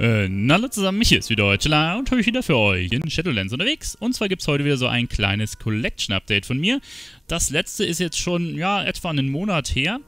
Äh, hallo zusammen, hier ist wieder Deutschland und habe ich wieder für euch in Shadowlands unterwegs. Und zwar gibt es heute wieder so ein kleines Collection-Update von mir. Das letzte ist jetzt schon, ja, etwa einen Monat her.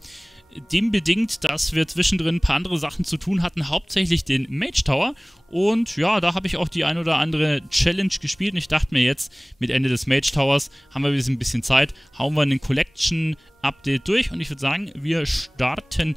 Dem bedingt, dass wir zwischendrin ein paar andere Sachen zu tun hatten, hauptsächlich den Mage Tower. Und ja, da habe ich auch die ein oder andere Challenge gespielt und ich dachte mir jetzt, mit Ende des Mage Towers haben wir wieder ein bisschen Zeit, hauen wir einen Collection Update durch und ich würde sagen, wir starten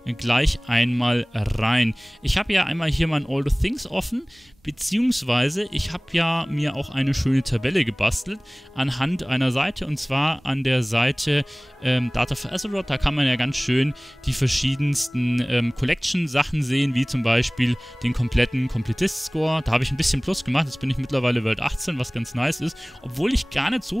gleich einmal rein. Ich habe ja einmal hier mein All the Things offen, beziehungsweise ich habe ja mir auch eine schöne Tabelle gebastelt anhand einer Seite und zwar an der Seite ähm, Data for Azeroth. Da kann man ja ganz schön die verschiedensten ähm, Collection-Sachen sehen, wie zum Beispiel den kompletten Completist-Score. Da habe ich ein bisschen Plus gemacht, jetzt bin ich mittlerweile World 18, was ganz nice ist, obwohl ich gar nicht so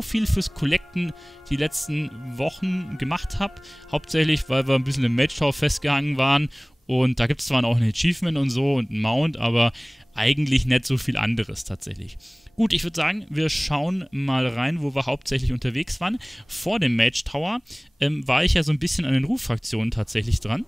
viel fürs Collecten die letzten Wochen gemacht habe. Hauptsächlich, weil wir ein bisschen im Match Tower festgehangen waren. Und da gibt es zwar auch ein Achievement und so und ein Mount, aber eigentlich nicht so viel anderes tatsächlich. Gut, ich würde sagen, wir schauen mal rein, wo wir hauptsächlich unterwegs waren. Vor dem Mage Tower ähm, war ich ja so ein bisschen an den Ruffraktionen tatsächlich dran.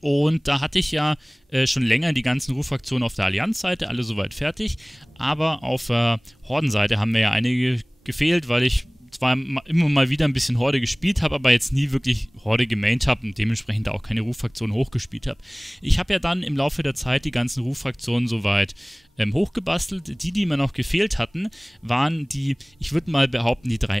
Und da hatte ich ja äh, schon länger die ganzen Ruffraktionen auf der Allianz-Seite, alle soweit fertig. Aber auf der Hordenseite haben mir ja einige gefehlt, weil ich zwar immer mal wieder ein bisschen Horde gespielt habe, aber jetzt nie wirklich Horde gemaint habe und dementsprechend auch keine Ruffraktion hochgespielt habe. Ich habe ja dann im Laufe der Zeit die ganzen Ruffraktionen soweit ähm, hochgebastelt. Die, die mir noch gefehlt hatten, waren die, ich würde mal behaupten, die drei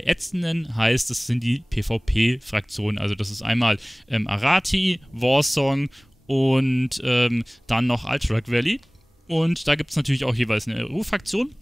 ätzenden, heißt, das sind die PvP-Fraktionen. Also das ist einmal ähm, Arati, Warsong und ähm, dann noch Alterac Valley. Und da gibt es natürlich auch jeweils eine Ruffraktion.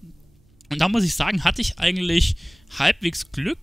Und da muss ich sagen, hatte ich eigentlich halbwegs Glück.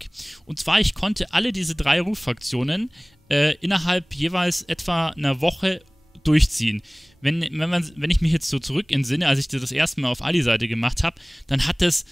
Und zwar, ich konnte alle diese drei Ruffraktionen äh, innerhalb jeweils etwa einer Woche durchziehen. Wenn, wenn, man, wenn ich mich jetzt so zurück entsinne, als ich das, das erste Mal auf Ali-Seite gemacht habe, dann hat das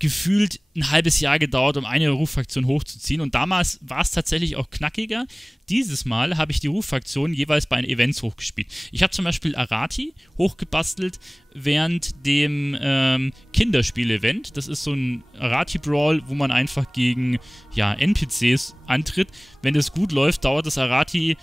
gefühlt ein halbes Jahr gedauert, um eine Ruffraktion hochzuziehen. Und damals war es tatsächlich auch knackiger. Dieses Mal habe ich die Ruffraktion jeweils bei den Events hochgespielt. Ich habe zum Beispiel Arati hochgebastelt während dem ähm, Kinderspiel-Event. Das ist so ein Arati-Brawl, wo man einfach gegen ja, NPCs antritt. Wenn es gut läuft, dauert das Arati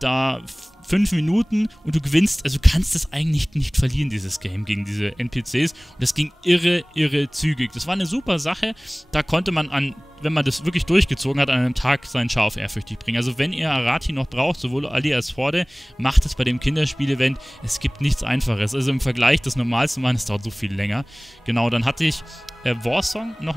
da fünf Minuten und du gewinnst, also du kannst das eigentlich nicht verlieren, dieses Game gegen diese NPCs. Und das ging irre, irre zügig. Das war eine super Sache. Da konnte man an, wenn man das wirklich durchgezogen hat, an einem Tag seinen Schaf ehrfürchtig bringen. Also wenn ihr Arati noch braucht, sowohl Ali als Horde, macht es bei dem Kinderspiel-Event. Es gibt nichts Einfaches. Also im Vergleich das Normalste machen, es dauert so viel länger. Genau, dann hatte ich äh, Warsong noch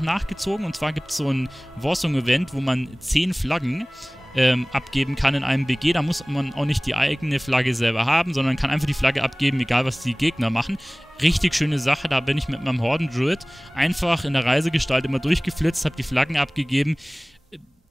nachgezogen. Und zwar gibt es so ein Warsong-Event, wo man zehn Flaggen ähm, abgeben kann in einem BG. Da muss man auch nicht die eigene Flagge selber haben, sondern kann einfach die Flagge abgeben, egal was die Gegner machen. Richtig schöne Sache, da bin ich mit meinem Horden-Druid einfach in der Reisegestalt immer durchgeflitzt, habe die Flaggen abgegeben.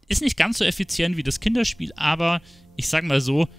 Ist nicht ganz so effizient wie das Kinderspiel, aber ich sag mal so,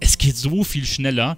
es geht so viel schneller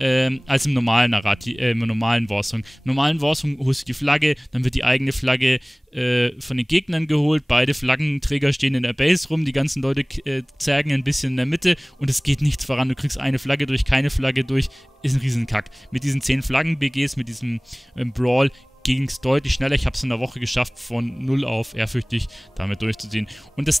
ähm, als im normalen Narrati äh, im normalen Warsong. Im normalen Warsong holst du die Flagge, dann wird die eigene Flagge äh, von den Gegnern geholt, beide Flaggenträger stehen in der Base rum, die ganzen Leute äh, zergen ein bisschen in der Mitte und es geht nichts voran. Du kriegst eine Flagge durch, keine Flagge durch, ist ein Riesenkack. Mit diesen 10 Flaggen-BGs, mit diesem ähm, Brawl ging es deutlich schneller. Ich habe es in der Woche geschafft, von 0 auf ehrfürchtig damit durchzuziehen. Und das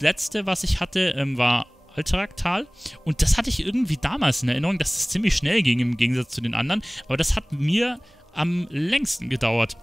letzte, was ich hatte, ähm, war Alteraktal. Und das hatte ich irgendwie damals in Erinnerung, dass das ziemlich schnell ging im Gegensatz zu den anderen. Aber das hat mir am längsten gedauert.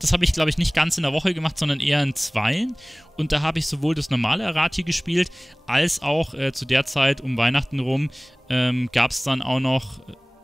Das habe ich, glaube ich, nicht ganz in der Woche gemacht, sondern eher in zwei. Und da habe ich sowohl das normale Arati gespielt, als auch äh, zu der Zeit um Weihnachten rum ähm, gab es dann auch noch,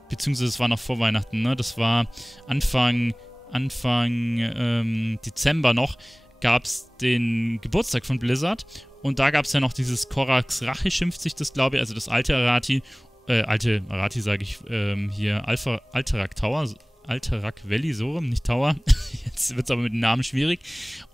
beziehungsweise es war noch vor Weihnachten, ne? Das war Anfang, Anfang ähm, Dezember noch, gab es den Geburtstag von Blizzard und da gab es ja noch dieses Korax Rache, schimpft sich das, glaube ich, also das alte Arati, äh, alte Arati sage ich, ähm, hier Alpha, Alterak Tower, Alterak Valley, so rum, nicht Tower. Jetzt wird es aber mit dem Namen schwierig.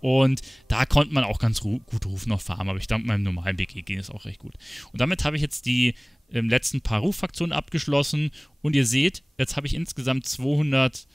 Und da konnte man auch ganz ru gut Ruf noch farmen, aber ich denke, meinem normalen BG ging es auch recht gut. Und damit habe ich jetzt die ähm, letzten paar Ruffaktionen abgeschlossen. Und ihr seht, jetzt habe ich insgesamt 201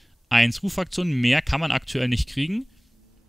Ruffaktionen. Mehr kann man aktuell nicht kriegen.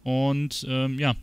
Und ähm, ja,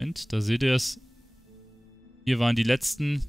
Moment, da seht ihr es. Hier waren die letzten.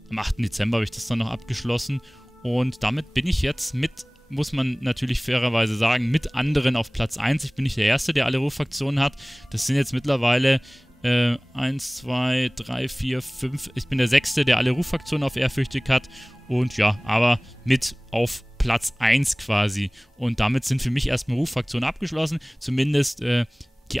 Am 8. Dezember habe ich das dann noch abgeschlossen. Und damit bin ich jetzt mit, muss man natürlich fairerweise sagen, mit anderen auf Platz 1. Ich bin nicht der Erste, der alle Ruffraktionen hat. Das sind jetzt mittlerweile äh, 1, 2, 3, 4, 5. Ich bin der Sechste, der alle Ruffraktionen auf Ehrfürchtig hat. Und ja, aber mit auf Platz 1 quasi. Und damit sind für mich erstmal Ruffraktionen abgeschlossen. Zumindest äh, die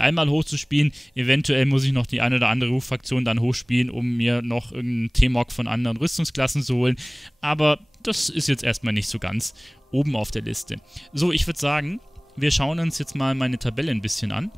einmal hochzuspielen. Eventuell muss ich noch die eine oder andere Ruffraktion dann hochspielen, um mir noch irgendeinen T-Mog von anderen Rüstungsklassen zu holen. Aber das ist jetzt erstmal nicht so ganz oben auf der Liste. So, ich würde sagen, wir schauen uns jetzt mal meine Tabelle ein bisschen an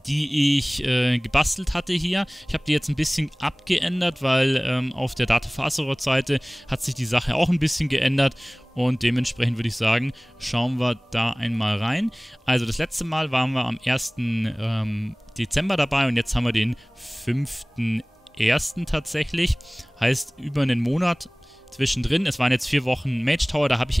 die ich äh, gebastelt hatte hier. Ich habe die jetzt ein bisschen abgeändert, weil ähm, auf der Data-Faserot-Seite hat sich die Sache auch ein bisschen geändert und dementsprechend würde ich sagen, schauen wir da einmal rein. Also das letzte Mal waren wir am 1. Ähm, Dezember dabei und jetzt haben wir den 5.1. tatsächlich. Heißt über einen Monat zwischendrin. Es waren jetzt vier Wochen Mage Tower, da habe ich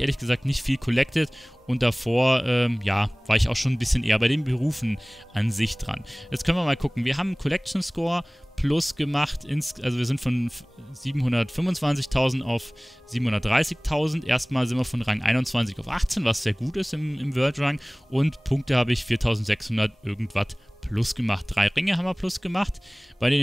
ehrlich gesagt nicht viel collected und davor, ähm, ja, war ich auch schon ein bisschen eher bei den Berufen an sich dran. Jetzt können wir mal gucken. Wir haben einen Collection Score plus gemacht, also wir sind von 725.000 auf 730.000. Erstmal sind wir von Rang 21 auf 18, was sehr gut ist im, im World Rang und Punkte habe ich 4.600 irgendwas plus gemacht. Drei Ringe haben wir plus gemacht. Bei den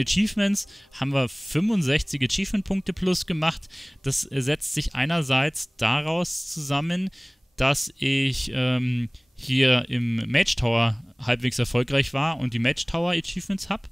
Achievements haben wir 65 Achievement-Punkte plus gemacht. Das setzt sich einerseits daraus zusammen, dass ich ähm, hier im Match Tower halbwegs erfolgreich war und die Match Tower Achievements habe.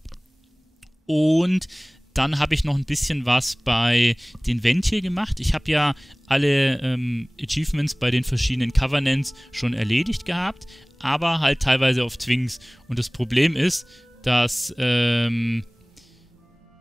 Und dann habe ich noch ein bisschen was bei den Ventil gemacht. Ich habe ja alle ähm, Achievements bei den verschiedenen Covenants schon erledigt gehabt, aber halt teilweise auf Twings. Und das Problem ist, dass, ähm,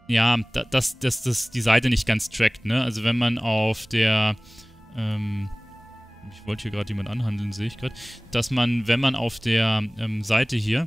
ja, dass, dass, dass die Seite nicht ganz trackt, ne? Also wenn man auf der, ähm, ich wollte hier gerade jemand anhandeln, sehe ich gerade, dass man, wenn man auf der ähm, Seite hier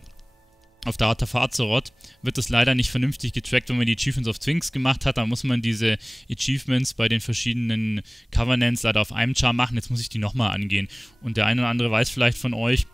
auf der Art Azeroth wird das leider nicht vernünftig getrackt, wenn man die Achievements auf Twinks gemacht hat. Da muss man diese Achievements bei den verschiedenen Covenants leider auf einem Char machen. Jetzt muss ich die nochmal angehen. Und der eine oder andere weiß vielleicht von euch,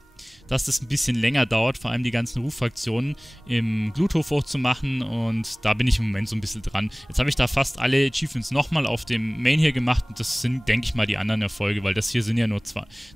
dass das ein bisschen länger dauert, vor allem die ganzen Ruffraktionen im Gluthof hochzumachen und da bin ich im Moment so ein bisschen dran. Jetzt habe ich da fast alle Achievements nochmal auf dem Main hier gemacht und das sind, denke ich mal, die anderen Erfolge, weil das hier sind ja nur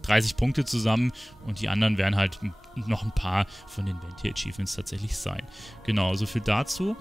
30 Punkte zusammen und die anderen werden halt noch ein paar von den Venti Achievements tatsächlich sein. Genau, so viel dazu.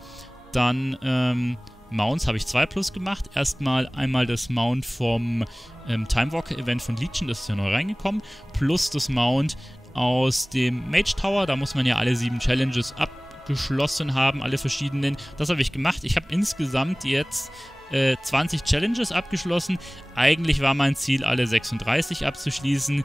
Dann, ähm, Mounts habe ich 2 plus gemacht. Erstmal einmal das Mount vom ähm, Timewalker Event von Legion, das ist ja neu reingekommen, plus das Mount aus dem Mage Tower. Da muss man ja alle sieben Challenges abgeschlossen haben, alle verschiedenen. Das habe ich gemacht. Ich habe insgesamt jetzt äh, 20 Challenges abgeschlossen. Eigentlich war mein Ziel, alle 36 abzuschließen.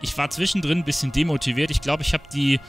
Ich war zwischendrin ein bisschen demotiviert. Ich glaube, ich habe die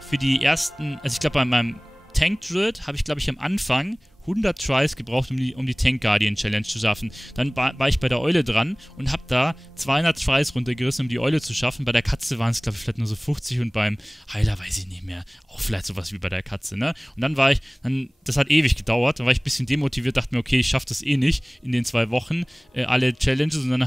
für die ersten, also ich glaube bei meinem Tank Druid habe ich glaube ich am Anfang 100 Tries gebraucht, um die, um die Tank Guardian Challenge zu schaffen. Dann war, war ich bei der Eule dran und habe da 200 Tries runtergerissen, um die Eule zu schaffen. Bei der Katze waren es, glaube ich, vielleicht nur so 50 und beim Heiler weiß ich nicht mehr. Auch vielleicht sowas wie bei der Katze, ne? Und dann war ich, dann, das hat ewig gedauert. Dann war ich ein bisschen demotiviert, dachte mir, okay, ich schaffe das eh nicht in den zwei Wochen, äh, alle Challenges. Und dann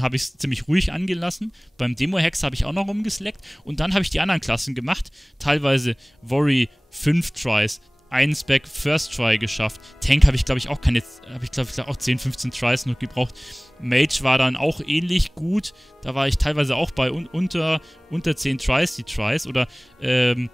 habe ich es ziemlich ruhig angelassen. Beim Demo-Hex habe ich auch noch rumgesleckt. Und dann habe ich die anderen Klassen gemacht. Teilweise Worry 5 Tries, einen Spec First Try geschafft. Tank habe ich, glaube ich, auch keine, habe ich, glaube ich, auch 10, 15 Tries noch gebraucht. Mage war dann auch ähnlich gut. Da war ich teilweise auch bei un unter, unter 10 Tries, die Tries. Oder ähm,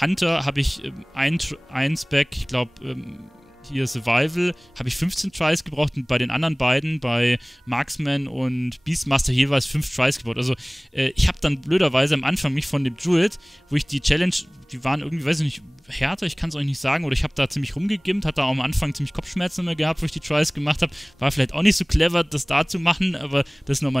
Hunter habe ich ähm, ein, ein Spec, ich glaube, ähm, hier Survival, habe ich 15 Tries gebraucht und bei den anderen beiden, bei Marksman und Beastmaster jeweils 5 Tries gebraucht. Also äh, ich habe dann blöderweise am Anfang mich von dem Druid, wo ich die Challenge, die waren irgendwie, weiß ich nicht, härter, ich kann es euch nicht sagen, oder ich habe da ziemlich rumgegimmt, hatte auch am Anfang ziemlich Kopfschmerzen immer gehabt, wo ich die Tries gemacht habe. War vielleicht auch nicht so clever, das da zu machen, aber das ist nochmal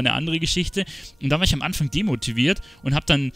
eine andere Geschichte. Und da war ich am Anfang demotiviert und habe dann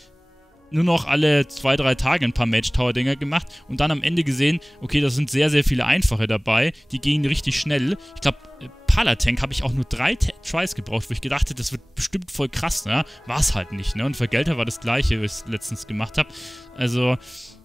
nur noch alle zwei, drei Tage ein paar Match-Tower-Dinger gemacht und dann am Ende gesehen, okay, da sind sehr, sehr viele einfache dabei. Die gingen richtig schnell. Ich glaube, äh, Palatank habe ich auch nur drei T Tries gebraucht, wo ich gedacht hätte, das wird bestimmt voll krass, ne? War es halt nicht, ne? Und für war das gleiche, was ich letztens gemacht habe. Also,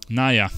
naja.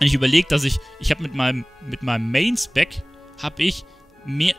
Ich überlege, dass ich, ich habe mit meinem, mit meinem Main-Spec, habe ich mehr,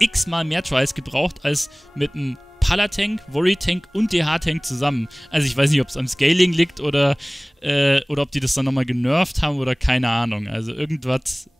x-mal mehr Tries gebraucht als mit einem Palatank, Worry Tank und DH Tank zusammen. Also ich weiß nicht, ob es am Scaling liegt oder, äh, oder ob die das dann nochmal genervt haben oder keine Ahnung. Also irgendwas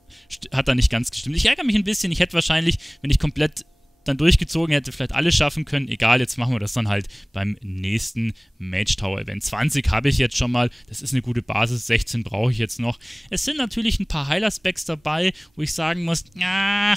hat da nicht ganz gestimmt. Ich ärgere mich ein bisschen. Ich hätte wahrscheinlich, wenn ich komplett dann durchgezogen hätte, vielleicht alles schaffen können. Egal, jetzt machen wir das dann halt beim nächsten Mage Tower Event. 20 habe ich jetzt schon mal, das ist eine gute Basis, 16 brauche ich jetzt noch. Es sind natürlich ein paar Heiler-Specs dabei, wo ich sagen muss, ja,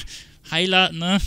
Heiler, ne,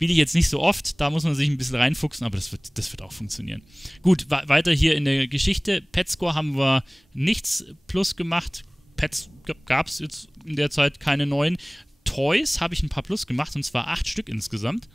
Spiele ich jetzt nicht so oft, da muss man sich ein bisschen reinfuchsen, aber das wird, das wird auch funktionieren. Gut, weiter hier in der Geschichte. Petscore haben wir nichts plus gemacht. Pets gab es jetzt in der Zeit keine neuen. Toys habe ich ein paar plus gemacht und zwar acht Stück insgesamt.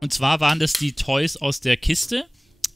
Und zwar waren das die Toys aus der Kiste,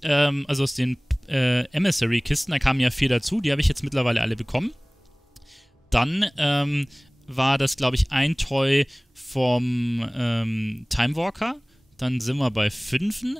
ähm, also aus den äh, Emissary-Kisten. Da kamen ja vier dazu, die habe ich jetzt mittlerweile alle bekommen. Dann ähm, war das, glaube ich, ein Toy vom ähm, Time Walker. Dann sind wir bei fünfen.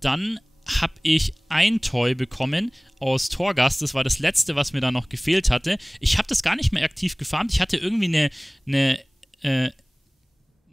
Dann habe ich ein Toy bekommen aus Torgast. Das war das letzte, was mir da noch gefehlt hatte. Ich habe das gar nicht mehr aktiv gefarmt. Ich hatte irgendwie eine, eine äh,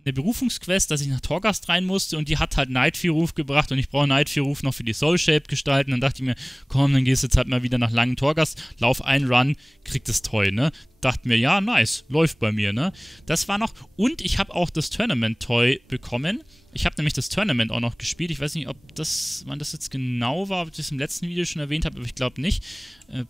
eine Berufungsquest, dass ich nach Torgast rein musste und die hat halt Night Ruf gebracht und ich brauche Night Ruf noch für die Soul Shape gestalten. Dann dachte ich mir, komm, dann gehst du jetzt halt mal wieder nach langen Torgast, lauf einen Run, krieg das Toy, ne? Dachte mir, ja, nice, läuft bei mir, ne? Das war noch, und ich habe auch das Tournament-Toy bekommen. Ich habe nämlich das Tournament auch noch gespielt. Ich weiß nicht, ob das, wann das jetzt genau war, ob ich das im letzten Video schon erwähnt habe, aber ich glaube nicht. Äh,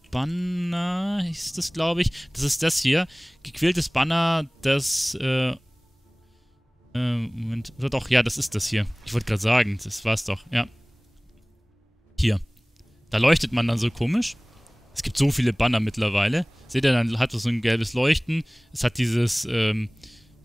Banner hieß das, glaube ich. Das ist das hier. Gequältes Banner, das äh, äh, Moment. Oder doch, ja, das ist das hier. Ich wollte gerade sagen, das war's doch. Ja. Hier. Da leuchtet man dann so komisch. Es gibt so viele Banner mittlerweile. Seht ihr, dann hat es so ein gelbes Leuchten. Es hat dieses, ähm,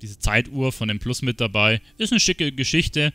diese Zeituhr von dem Plus mit dabei. Ist eine schicke Geschichte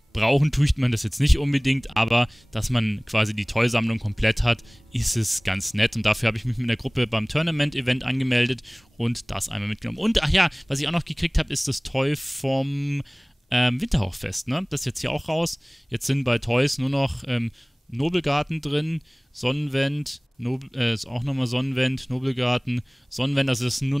brauchen tut man das jetzt nicht unbedingt, aber dass man quasi die Toy-Sammlung komplett hat, ist es ganz nett. Und dafür habe ich mich mit der Gruppe beim Tournament-Event angemeldet und das einmal mitgenommen. Und ach ja, was ich auch noch gekriegt habe, ist das Toy vom ähm, Winterhauchfest. Ne? Das ist jetzt hier auch raus. Jetzt sind bei Toys nur noch ähm, Nobelgarten drin, Sonnenwend, Nobel, äh, ist auch nochmal Sonnenwend, Nobelgarten, Sonnenwend, also das ist nur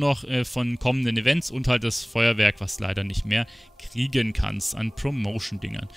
noch äh, von kommenden Events und halt das Feuerwerk, was leider nicht mehr kriegen kannst an Promotion-Dingern.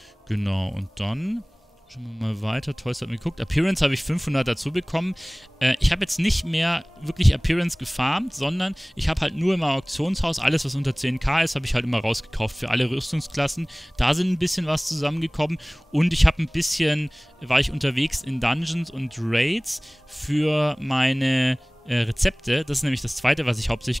Genau, und dann Schauen wir mal weiter. Toys hat mir geguckt. Appearance habe ich 500 dazu bekommen. Äh, ich habe jetzt nicht mehr wirklich Appearance gefarmt, sondern ich habe halt nur im Auktionshaus alles, was unter 10k ist, habe ich halt immer rausgekauft für alle Rüstungsklassen. Da sind ein bisschen was zusammengekommen und ich habe ein bisschen, war ich unterwegs in Dungeons und Raids für meine äh, Rezepte. Das ist nämlich das zweite, was ich hauptsächlich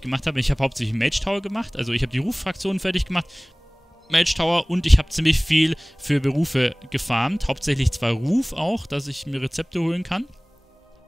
gemacht habe. Ich habe hauptsächlich Mage Tower gemacht. Also ich habe die Ruffraktion fertig gemacht, Mage Tower und ich habe ziemlich viel für Berufe gefarmt. Hauptsächlich zwar Ruf auch, dass ich mir Rezepte holen kann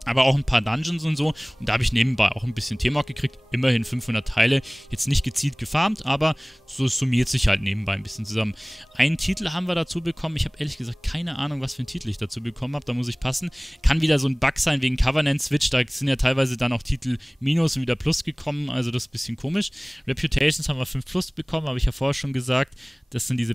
aber auch ein paar Dungeons und so. Und da habe ich nebenbei auch ein bisschen Thema gekriegt. Immerhin 500 Teile. Jetzt nicht gezielt gefarmt, aber so summiert sich halt nebenbei ein bisschen zusammen. Einen Titel haben wir dazu bekommen. Ich habe ehrlich gesagt keine Ahnung, was für einen Titel ich dazu bekommen habe. Da muss ich passen. Kann wieder so ein Bug sein wegen Covenant Switch. Da sind ja teilweise dann auch Titel Minus und wieder Plus gekommen. Also das ist ein bisschen komisch. Reputations haben wir 5 Plus bekommen, habe ich ja vorher schon gesagt. Das sind diese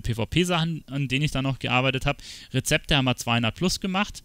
PvP-Sachen, an denen ich dann noch gearbeitet habe. Rezepte haben wir 200 Plus gemacht.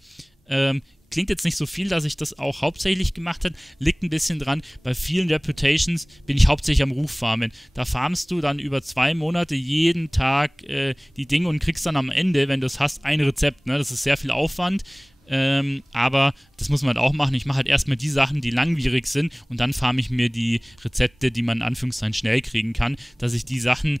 Ähm, klingt jetzt nicht so viel, dass ich das auch hauptsächlich gemacht habe. Liegt ein bisschen dran, bei vielen Reputations bin ich hauptsächlich am Ruffarmen. Da farmst du dann über zwei Monate jeden Tag äh, die Dinge und kriegst dann am Ende, wenn du es hast, ein Rezept. Ne? Das ist sehr viel Aufwand. Ähm, aber das muss man halt auch machen. Ich mache halt erstmal die Sachen, die langwierig sind und dann farme ich mir die Rezepte, die man in Anführungszeichen schnell kriegen kann, dass ich die Sachen,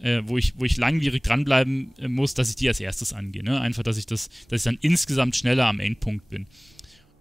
äh, wo, ich, wo ich langwierig dranbleiben äh, muss, dass ich die als erstes angehe. Ne? Einfach, dass ich das, dass ich dann insgesamt schneller am Endpunkt bin.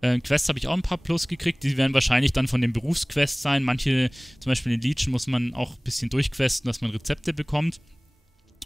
Äh, Quests habe ich auch ein paar Plus gekriegt. Die werden wahrscheinlich dann von den Berufsquests sein. Manche, zum Beispiel in Legion, muss man auch ein bisschen durchquesten, dass man Rezepte bekommt.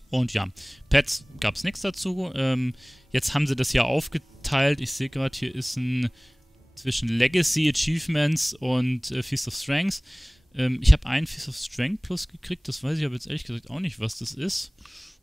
Und ja, Pets gab es nichts dazu. Ähm, jetzt haben sie das ja aufgeteilt. Ich sehe gerade, hier ist ein zwischen Legacy Achievements und äh, Feast of Strengths. Ähm, ich habe einen Feast of Strength Plus gekriegt. Das weiß ich aber jetzt ehrlich gesagt auch nicht, was das ist.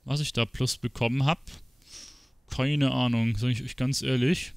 Was ich da Plus bekommen habe. Keine Ahnung, sage ich euch ganz ehrlich.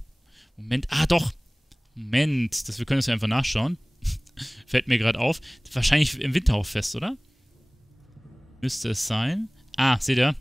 Moment, ah doch. Moment, das, wir können das ja einfach nachschauen. Fällt mir gerade auf. Wahrscheinlich im Winterhoffest, oder? Müsste es sein. Ah, seht ihr?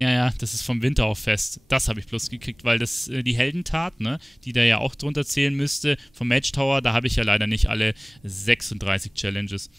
Ja, ja, das ist vom Winterhoffest. Das habe ich bloß gekriegt, weil das äh, die Heldentat, ne, die da ja auch drunter zählen müsste, vom Match Tower, da habe ich ja leider nicht alle 36 Challenges.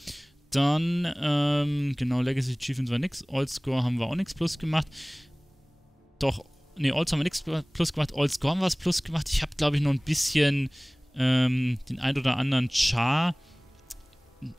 Dann, ähm, genau, Legacy Achievements war nix. Old Score haben wir auch nichts plus gemacht. Doch, ne, Olds haben wir nichts plus gemacht, Olds Gorm was plus gemacht. Ich habe, glaube ich, noch ein bisschen ähm, den ein oder anderen Char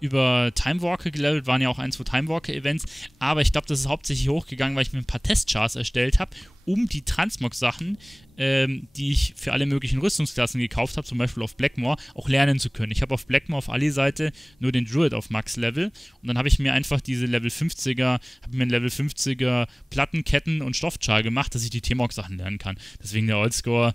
über Time Walker gelevelt, waren ja auch ein, zwei Time Walker Events, aber ich glaube, das ist hauptsächlich hochgegangen, weil ich mir ein paar Testchars erstellt habe, um die Transmog-Sachen ähm, die ich für alle möglichen Rüstungsklassen gekauft habe, zum Beispiel auf Blackmore, auch lernen zu können. Ich habe auf Blackmore auf Ali-Seite nur den Druid auf Max-Level und dann habe ich mir einfach diese Level 50er, habe mir Level 50er Plattenketten und Stoffchar gemacht, dass ich die T-Mog-Sachen lernen kann. Deswegen der Oldscore,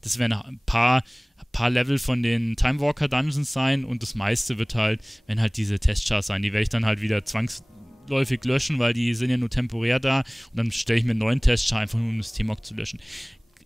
das wären ein paar paar Level von den Time Walker Dungeons sein und das meiste wird halt, wenn halt diese Testchars sein, die werde ich dann halt wieder zwangsläufig löschen, weil die sind ja nur temporär da und dann stelle ich mir einen neuen Testchar einfach nur um das T-Mog zu löschen.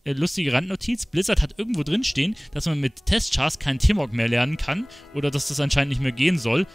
Äh, lustige Randnotiz, Blizzard hat irgendwo drin stehen, dass man mit Testchars keinen T-Mog mehr lernen kann oder dass das anscheinend nicht mehr gehen soll.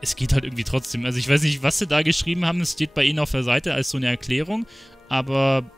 Es geht halt irgendwie trotzdem. Also ich weiß nicht, was sie da geschrieben haben, es steht bei ihnen auf der Seite als so eine Erklärung, aber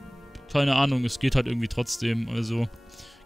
keine Ahnung, es geht halt irgendwie trotzdem. Also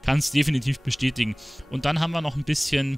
kann es definitiv bestätigen. Und dann haben wir noch ein bisschen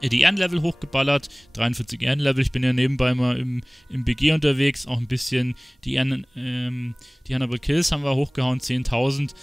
äh, die Ehrenlevel hochgeballert, 43 Ehrenlevel. Ich bin ja nebenbei mal im, im BG unterwegs, auch ein bisschen die, Ehren, ähm, die Hannibal Kills haben wir hochgehauen, 10.000.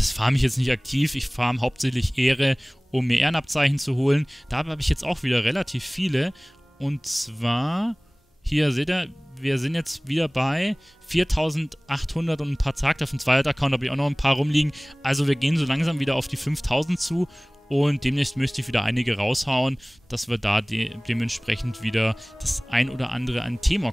Das farm ich jetzt nicht aktiv, ich farm hauptsächlich Ehre, um mir Ehrenabzeichen zu holen. Da habe ich jetzt auch wieder relativ viele. Und zwar, hier seht ihr, wir sind jetzt wieder bei 4800 und ein paar Zack. Auf dem Zweit-Account habe ich auch noch ein paar rumliegen. Also wir gehen so langsam wieder auf die 5000 zu. Und demnächst müsste ich wieder einige raushauen, dass wir da de dementsprechend wieder das ein oder andere an Thema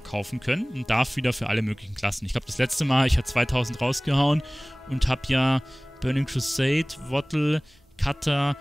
kaufen können. Und darf wieder für alle möglichen Klassen. Ich glaube, das letzte Mal, ich habe 2000 rausgehauen und habe ja Burning Crusade, Wattle, Cutter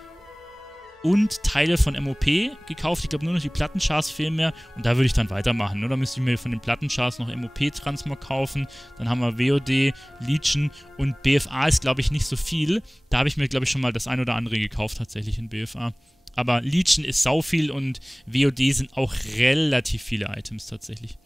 und Teile von MOP gekauft. Ich glaube, nur noch die Plattenchars fehlen mir. Und da würde ich dann weitermachen. Oder müsste ich mir von den Plattenchars noch MOP-Transmog kaufen. Dann haben wir WOD, Legion und BFA ist, glaube ich, nicht so viel. Da habe ich mir, glaube ich, schon mal das ein oder andere gekauft, tatsächlich in BFA. Aber Legion ist sau viel und WOD sind auch relativ viele Items tatsächlich.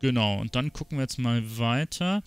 Genau, und dann gucken wir jetzt mal weiter.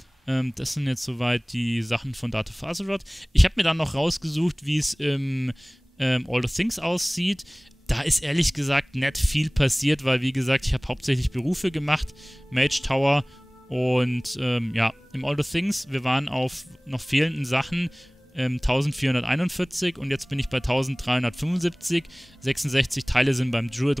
Ähm, das sind jetzt soweit die Sachen von Data Faserrod. Ich habe mir dann noch rausgesucht, wie es im ähm, All the Things aussieht. Da ist ehrlich gesagt nicht viel passiert, weil wie gesagt, ich habe hauptsächlich Berufe gemacht, Mage Tower und ähm, ja, im All the Things, wir waren auf noch fehlenden Sachen, 1441 ähm, und jetzt bin ich bei 1375. 66 Teile sind beim Druid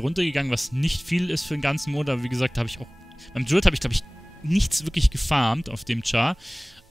runtergegangen, was nicht viel ist für den ganzen Monat, aber wie gesagt, habe ich auch. Beim Druid habe ich, glaube ich, nichts wirklich gefarmt auf dem Char.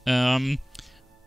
Ähm,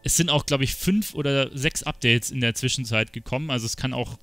es sind auch, glaube ich, fünf oder sechs Updates in der Zwischenzeit gekommen. Also es kann auch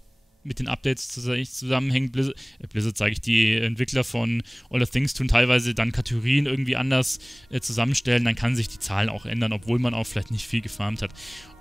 mit den Updates zusammenhängen. Blizzard, äh, Blizzard sage ich, die Entwickler von All the Things tun teilweise dann Kategorien irgendwie anders äh, zusammenstellen. Dann kann sich die Zahlen auch ändern, obwohl man auch vielleicht nicht viel gefarmt hat.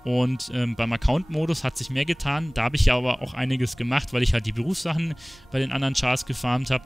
Und ähm, beim Account-Modus hat sich mehr getan. Da habe ich ja aber auch einiges gemacht, weil ich halt die Berufssachen bei den anderen Chars gefarmt habe.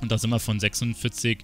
Und da sind wir von 46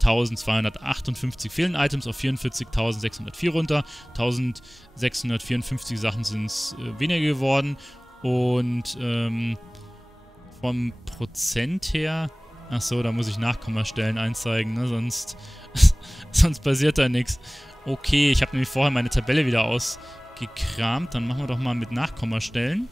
1258 fehlen Items auf 44.604 runter. 1654 Sachen sind es äh, weniger geworden. Und ähm, vom Prozent her. Achso, da muss ich Nachkommastellen einzeigen, ne? sonst, sonst passiert da nichts. Okay, ich habe nämlich vorher meine Tabelle wieder ausgekramt. Dann machen wir doch mal mit Nachkommastellen.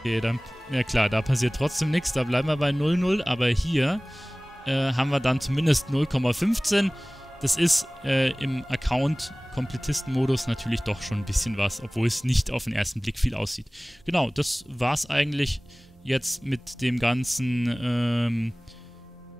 Okay, dann, ja klar, da passiert trotzdem nichts. Da bleiben wir bei 0,0. Aber hier äh, haben wir dann zumindest 0,15. Das ist äh, im Account-Kompletisten-Modus natürlich doch schon ein bisschen was, obwohl es nicht auf den ersten Blick viel aussieht. Genau, das war es eigentlich jetzt mit dem ganzen ähm,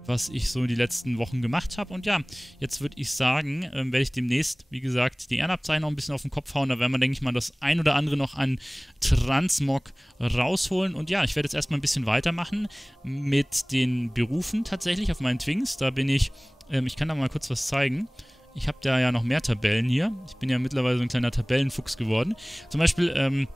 was ich so die letzten Wochen gemacht habe. Und ja, jetzt würde ich sagen, ähm, werde ich demnächst, wie gesagt, die Ehrenabzeichen noch ein bisschen auf den Kopf hauen. Da werden wir, denke ich mal, das ein oder andere noch an Transmog rausholen. Und ja, ich werde jetzt erstmal ein bisschen weitermachen mit den Berufen tatsächlich auf meinen Twings. Da bin ich, ähm, ich kann da mal kurz was zeigen. Ich habe da ja noch mehr Tabellen hier. Ich bin ja mittlerweile so ein kleiner Tabellenfuchs geworden. Zum Beispiel, ähm,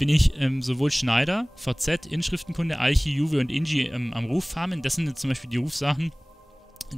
bin ich ähm, sowohl Schneider, VZ, Inschriftenkunde, Alchi, Juve und Ingi ähm, am Ruf farmen. Das sind jetzt zum Beispiel die Rufsachen,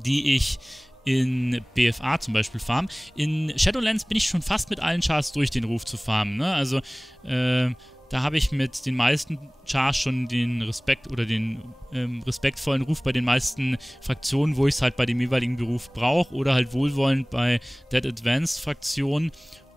die ich in BFA zum Beispiel farm. In Shadowlands bin ich schon fast mit allen Chars durch, den Ruf zu farmen. Ne? Also, äh, da habe ich mit den meisten Chars schon den Respekt oder den ähm, respektvollen Ruf bei den meisten Fraktionen, wo ich es halt bei dem jeweiligen Beruf brauche oder halt wohlwollend bei Dead Advanced Fraktionen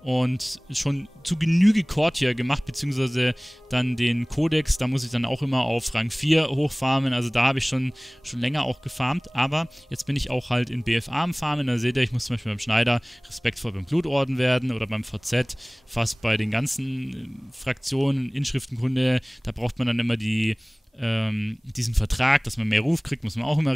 und schon zu Genüge Courtier gemacht, beziehungsweise dann den Codex, da muss ich dann auch immer auf Rang 4 hochfarmen, also da habe ich schon, schon länger auch gefarmt, aber jetzt bin ich auch halt in BFA am Farmen, da seht ihr, ich muss zum Beispiel beim Schneider respektvoll beim Blutorden werden oder beim VZ, fast bei den ganzen Fraktionen, Inschriftenkunde, da braucht man dann immer die ähm, diesen Vertrag, dass man mehr Ruf kriegt, muss man auch immer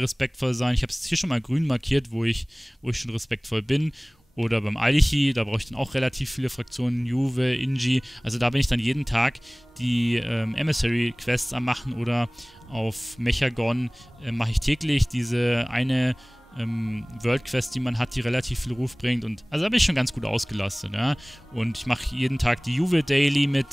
respektvoll sein. Ich habe es hier schon mal grün markiert, wo ich, wo ich schon respektvoll bin. Oder beim Alchi, da brauche ich dann auch relativ viele Fraktionen, Juve, Inji. Also da bin ich dann jeden Tag die ähm, Emissary-Quests am machen oder auf Mechagon äh, mache ich täglich diese eine ähm, World Quest, die man hat, die relativ viel Ruf bringt. Und also da bin ich schon ganz gut ausgelastet. Ja? Und ich mache jeden Tag die Juve Daily mit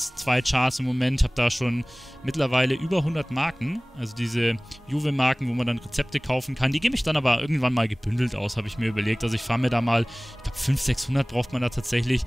zwei Charts im Moment. Habe da schon mittlerweile über 100 Marken. Also diese Juve-Marken, wo man dann Rezepte kaufen kann. Die gebe ich dann aber irgendwann mal gebündelt aus, habe ich mir überlegt. Also ich fahre mir da mal, ich glaube 500, 600 braucht man da tatsächlich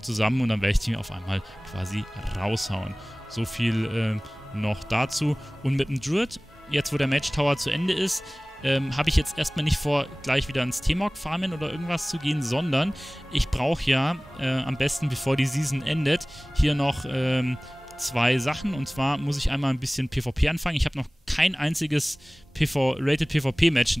zusammen und dann werde ich die auf einmal quasi raushauen. So viel äh, noch dazu. Und mit dem Druid, jetzt wo der Match Tower zu Ende ist, ähm, habe ich jetzt erstmal nicht vor, gleich wieder ins T-Mog farmen oder irgendwas zu gehen, sondern ich brauche ja äh, am besten, bevor die Season endet, hier noch ähm, zwei Sachen. Und zwar muss ich einmal ein bisschen PvP anfangen. Ich habe noch kein einziges PV Rated PvP-Match in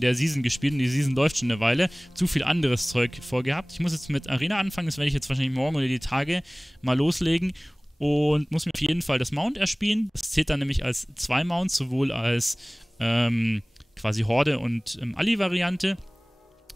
der Season gespielt und die Season läuft schon eine Weile. Zu viel anderes Zeug vorgehabt. Ich muss jetzt mit Arena anfangen, das werde ich jetzt wahrscheinlich morgen oder die Tage mal loslegen und muss mir auf jeden Fall das Mount erspielen. Das zählt dann nämlich als zwei Mounts, sowohl als ähm, quasi Horde und ähm, Ali-Variante.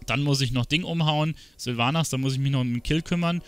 Dann muss ich noch Ding umhauen, Sylvanas, dann muss ich mich noch um den Kill kümmern.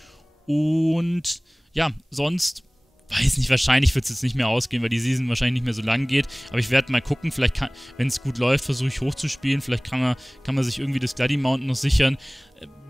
Und ja, sonst weiß nicht, wahrscheinlich wird es jetzt nicht mehr ausgehen, weil die Season wahrscheinlich nicht mehr so lang geht. Aber ich werde mal gucken, vielleicht wenn es gut läuft, versuche ich hochzuspielen. Vielleicht kann man, kann man sich irgendwie das Gladi Mountain noch sichern.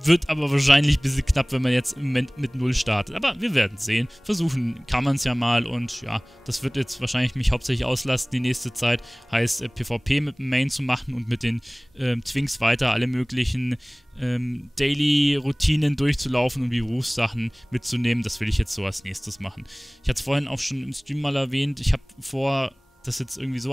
Wird aber wahrscheinlich ein bisschen knapp, wenn man jetzt im Moment mit Null startet. Aber wir werden sehen. Versuchen kann man es ja mal. Und ja, das wird jetzt wahrscheinlich mich hauptsächlich auslasten die nächste Zeit. Heißt, äh, PvP mit dem Main zu machen und mit den äh, Twinks weiter alle möglichen ähm, Daily-Routinen durchzulaufen und die Berufssachen mitzunehmen. Das will ich jetzt so als nächstes machen. Ich hatte es vorhin auch schon im Stream mal erwähnt. Ich habe vor das jetzt irgendwie so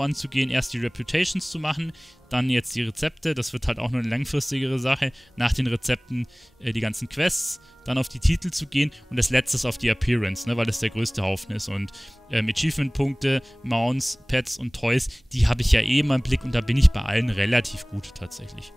anzugehen, erst die Reputations zu machen, dann jetzt die Rezepte, das wird halt auch nur eine langfristigere Sache, nach den Rezepten äh, die ganzen Quests, dann auf die Titel zu gehen und als letztes auf die Appearance, ne, weil das der größte Haufen ist und ähm, Achievement-Punkte, Mounts, Pets und Toys, die habe ich ja eh immer im Blick und da bin ich bei allen relativ gut tatsächlich.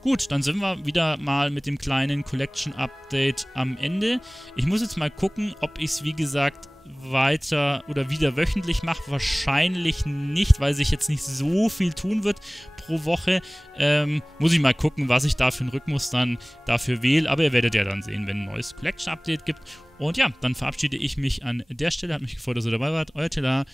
Gut, dann sind wir wieder mal mit dem kleinen Collection-Update am Ende. Ich muss jetzt mal gucken, ob ich es wie gesagt weiter oder wieder wöchentlich mache. Wahrscheinlich nicht, weil sich jetzt nicht so viel tun wird pro Woche. Ähm, muss ich mal gucken, was ich da für einen Rhythmus dann dafür wähle. Aber ihr werdet ja dann sehen, wenn ein neues Collection-Update gibt. Und ja, dann verabschiede ich mich an der Stelle. Hat mich gefreut, dass ihr dabei wart. Euer Teller.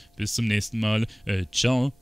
Bis zum nächsten Mal. Äh, ciao.